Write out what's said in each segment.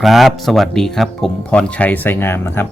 ครับ สวัสดีครับ ผมพรชัยไสงามนะครับ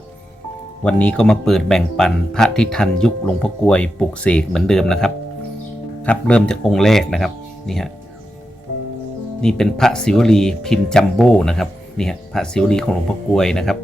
วันนี้ก็มาเปิดแบ่งปันพระที่ทันยุคหลวงพ่อกลวยปลุกเสกเหมือนเดิมนะครับ ครับเริ่มจากองค์แรกนะครับนี่ฮะนี่เป็นพระศิวลีพิมพ์จัมโบ้นะครับนี่ฮะพระศิวลีของหลวงพ่อกลวยนะครับ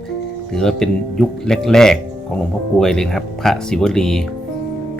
ถือว่าเป็นยุคแรกๆของหลวงพ่อกลวยเลยครับ พระศิวลี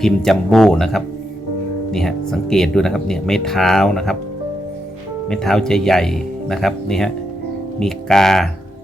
พิมพ์จัมโบ้นะครับนี่ฮะสังเกตดูนะครับเนี่ยไม่เท้านะครับเม็ดเท้าจะใหญ่นะครับนี่ฮะ มีกา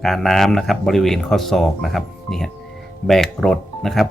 กาน้ำนะครับ บริเวณข้อศอกนะครับนี่ฮะแบกกรดนะครับ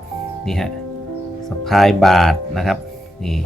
นี่ฮะสะพายบาทนะครับนี่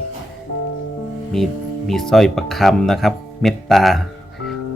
มีมีสร้อยประคำนะครับ เม็ดตา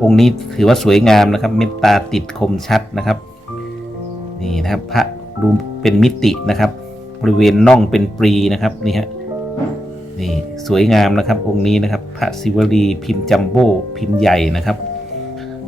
องค์นี้ถือว่าสวยงามนะครับ เม็ดตาติดคมชัดนะครับนี่นะครับพระดูเป็นมิตินะครับ บริเวณน่องเป็นปรีนะครับนี่ฮะนี่สวยงามนะครับ องค์นี้นะครับ พระศิวลีพิมพ์จัมโบ้พิมพ์ใหญ่นะครับ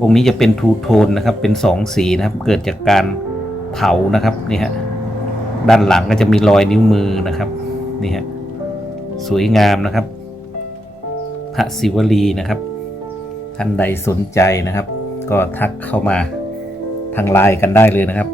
องค์นี้จะเป็นทูโทนนะครับเป็นสองสีนะครับเกิดจากการเผานะครับนี่ฮะด้านหลังก็จะมีรอยนิ้วมือนะครับนี่ฮะสวยงามนะครับพระศิวลีนะครับ ท่านใดสนใจนะครับ ก็ทักเข้ามาทางไลน์กันได้เลยนะครับ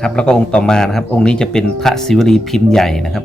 ครับแล้วก็องค์ต่อมานะครับ องค์นี้จะเป็นพระศิวลีพิมพ์ใหญ่นะครับ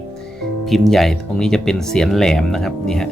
พิมพ์ใหญ่ตรงนี้จะเป็นเสียนแหลมนะครับนี่ฮะ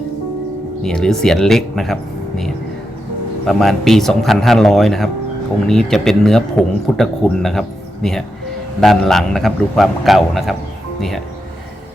นี่หรือเสียนเล็กนะครับนี่ ประมาณปี 2500 นะครับองค์นี้จะเป็นเนื้อผงพุทธคุณนะครับนี่ฮะด้านหลังนะครับดูความเก่านะครับนี่ฮะ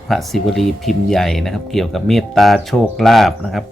พระศิวลีพิมพ์ใหญ่นะครับ เกี่ยวกับเมตตาโชคลาภนะครับ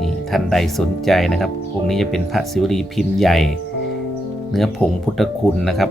นี่ท่านใดสนใจนะครับองค์นี้จะเป็นพระศิวลีพิมพ์ใหญ่ เนื้อผงพุทธคุณนะครับ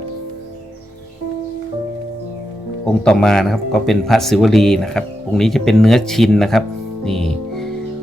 องค์ต่อมานะครับก็เป็นพระศิวลีนะครับองค์นี้จะเป็นเนื้อชินนะครับนี่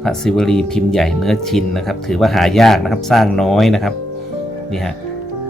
พระศิวลีพิมพ์ใหญ่เนื้อชินนะครับ ถือว่าหายากนะครับสร้างน้อยนะครับนี่ฮะ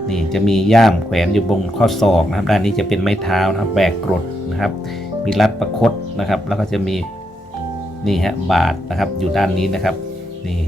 นี่จะมีย่ามแขวนอยู่บนข้อศอกนะครับ ด้านนี้จะเป็นไม้เท้านะครับแบกกรดนะครับ มีรัดประคตนะครับ แล้วก็จะมีนี่ฮะบาทนะครับอยู่ด้านนี้นะครับนี่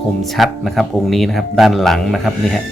คมชัดนะครับ องค์นี้นะครับด้านหลังนะครับนี่ฮะ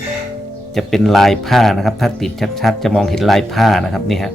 จะเป็นลายผ้านะครับ ถ้าติดชัดๆ จะมองเห็นลายผ้านะครับนี่ฮะ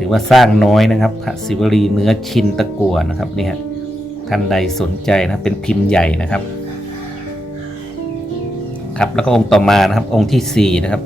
ถือว่าสร้างน้อยนะครับพระศิวลีเนื้อชินตะกัวนะครับนี่ฮะท่านใดสนใจนะเป็นพิมพ์ใหญ่นะครับ ครับแล้วก็องค์ต่อมานะครับ องค์ที่สี่นะครับ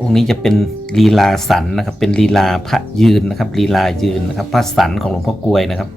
องค์นี้จะเป็นลีลาสันนะครับ เป็นลีลาพระยืนนะครับลีลายืนนะครับ พระสันของหลวงพ่อกลวยนะครับ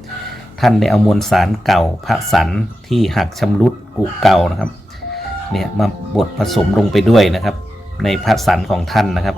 ท่านได้เอามวลสารเก่า พระสันที่หักชำรุดกุเก่านะครับ เนี่ยมาบดผสมลงไปด้วยนะครับ ในพระสันของท่านนะครับ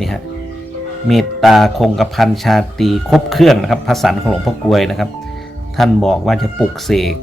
นี่ฮะ เมตตาคงกระพันชาตีครบเครื่องนะครับพระสันของหลวงพ่อกลวยนะครับ ท่านบอกว่าจะปลุกเสก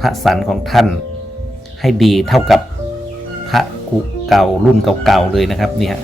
พระสันของท่านให้ดีเท่ากับพระกุเก่ารุ่นเก่าๆเลยนะครับเนี่ฮะ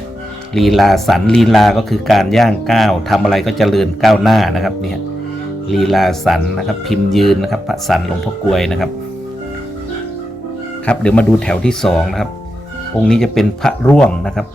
ลีลาสันลีลาก็คือการย่างก้าวทำอะไรก็เจริญก้าวหน้านะครับเนี่ยลีลาสันนะครับพิมพ์ยืนนะครับพระสันหลวงพ่อกลวยนะครับ ครับเดี๋ยวมาดูแถวที่สองนะครับองค์นี้จะเป็นพระร่วงนะครับ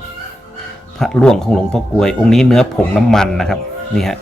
พระร่วงของหลวงพ่อกลวย องค์นี้เนื้อผงน้ำมันนะครับนี่ฮะ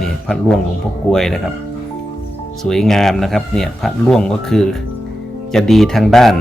นี่พระร่วงหลวงพ่อกลวยนะครับ สวยงามนะครับเนี่ยพระร่วงก็คือจะดีทางด้าน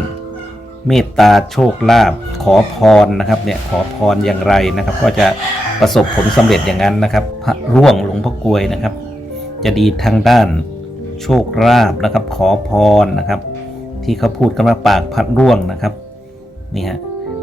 เมตตาโชคลาภขอพรนะครับเนี่ยขอพรอย่างไรนะครับ ก็จะประสบผลสำเร็จอย่างนั้นนะครับ พระร่วงหลวงพ่อกลวยนะครับ จะดีทางด้านโชคลาภนะครับ ขอพรนะครับ ที่เขาพูดกันว่าปากพัดร่วงนะครับนี่ฮะ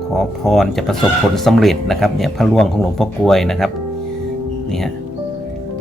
ขอพรจะประสบผลสำเร็จนะครับเนี่ยพระร่วงของหลวงพ่อกลวยนะครับนี่ฮะ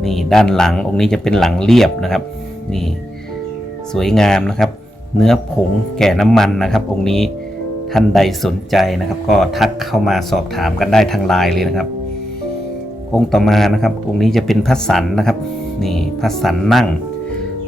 นี่ด้านหลังองค์นี้จะเป็นหลังเรียบนะครับ นี่สวยงามนะครับ เนื้อผงแก่น้ำมันนะครับ องค์นี้ท่านใดสนใจนะครับ ก็ทักเข้ามาสอบถามกันได้ทางไลน์เลยนะครับ องค์ต่อมานะครับ องค์นี้จะเป็นพระสันนะครับนี่พระสันนั่ง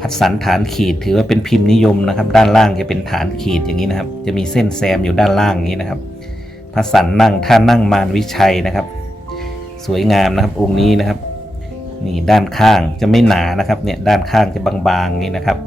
พัดสันฐานขีดถือว่าเป็นพิมพ์นิยมนะครับ ด้านล่างจะเป็นฐานขีดอย่างนี้นะครับ จะมีเส้นแซมอยู่ด้านล่างอย่างนี้นะครับ พัดสันนั่งท่านั่งมารวิชัยนะครับ สวยงามนะครับองค์นี้นะครับนี่ด้านข้างจะไม่หนานะครับเนี่ยด้านข้างจะบางๆอย่างนี้นะครับ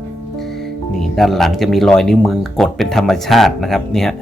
นี่ด้านหลังจะมีรอยนิ้วมือกดเป็นธรรมชาตินะครับนี่ฮะ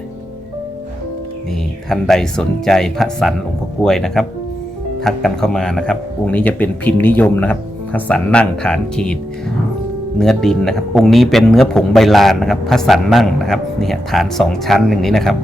นี่ท่านใดสนใจพระสันหลวงพ่อกล้วยนะครับ ทักกันเข้ามานะครับองค์นี้จะเป็นพิมพ์นิยมนะครับพระสันนั่งฐานขีด เนื้อดินนะครับองค์นี้เป็นเนื้อผงใบลานนะครับพระสันนั่งนะครับนี่ฮะฐานสองชั้นอย่างนี้นะครับ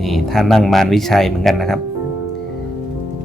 นี่ท่านนั่งมารวิชัยเหมือนกันนะครับ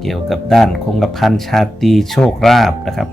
เกี่ยวกับด้านคงกระพันชาตรีโชคราบนะครับ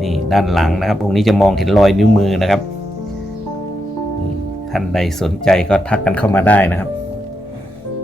นี่ด้านหลังนะครับองค์นี้จะมองเห็นรอยนิ้วมือนะครับ ท่านใดสนใจก็ทักกันเข้ามาได้นะครับ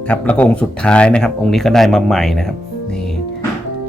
ครับแล้วก็องค์สุดท้ายนะครับ องค์นี้ก็ได้มาใหม่นะครับ นี่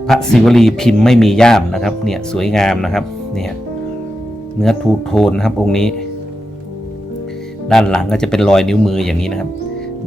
พระศิวลีพิมพ์ไม่มีย่ามนะครับ เนี่ยสวยงามนะครับ เนี่ยเนื้อทูโทนนะครับองค์นี้ ด้านหลังก็จะเป็นรอยนิ้วมืออย่างนี้นะครับ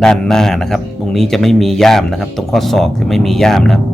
ด้านหน้านะครับ ตรงนี้จะไม่มีย่ามนะครับ ตรงข้อศอกจะไม่มีย่ามนะครับ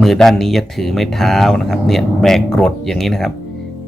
มือด้านนี้จะถือไม้เท้านะครับ เนี่ยแบกกรดอย่างนี้นะครับ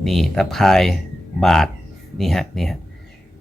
นี่ตะพายบาทนี่ฮะนี่ฮะ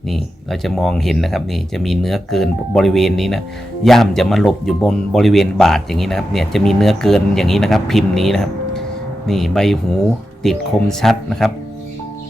นี่เราจะมองเห็นนะครับนี่จะมีเนื้อเกินบริเวณนี้นะย่ามจะมาหลบอยู่บนบริเวณบาทอย่างนี้นะครับเนี่ยจะมีเนื้อเกินอย่างนี้นะครับ พิมพ์นี้นะครับ นี่ใบหูติดคมชัดนะครับ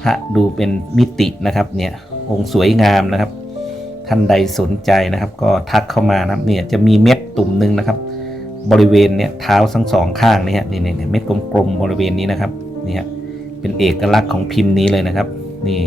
พระดูเป็นมิตินะครับเนี่ยองค์สวยงามนะครับ ท่านใดสนใจนะครับ ก็ทักเข้ามานะครับเนี่ยจะมีเม็ดตุ่มหนึ่งนะครับ บริเวณเนี่ยเท้าทั้งสองข้างนี่ฮะนี่นี่นี่เม็ดกลมๆบริเวณนี้นะครับนี่ฮะเป็นเอกลักษณ์ของพิมพ์นี้เลยนะครับ นี่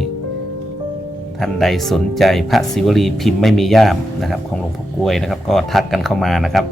ท่านใดสนใจพระศิวลีพิมพ์ไม่มีย่ามนะครับ ของหลวงพ่อกลวยนะครับ ก็ทักกันเข้ามานะครับ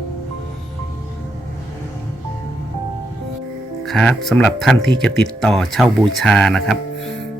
ครับสำหรับท่านที่จะติดต่อเช่าบูชานะครับ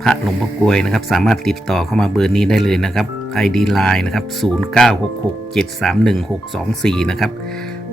พระหลวงพ่อกลวยนะครับ สามารถติดต่อเข้ามาเบอร์นี้ได้เลยนะครับ ID Line นะครับ 0966731624 นะครับ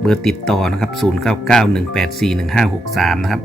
เบอร์ติดต่อนะครับ 0991841563 นะครับ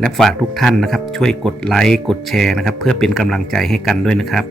และฝากทุกท่านนะครับ ช่วยกดไลค์ กดแชร์นะครับ เพื่อเป็นกำลังใจให้กันด้วยนะครับ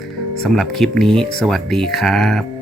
สำหรับคลิปนี้ สวัสดีครับ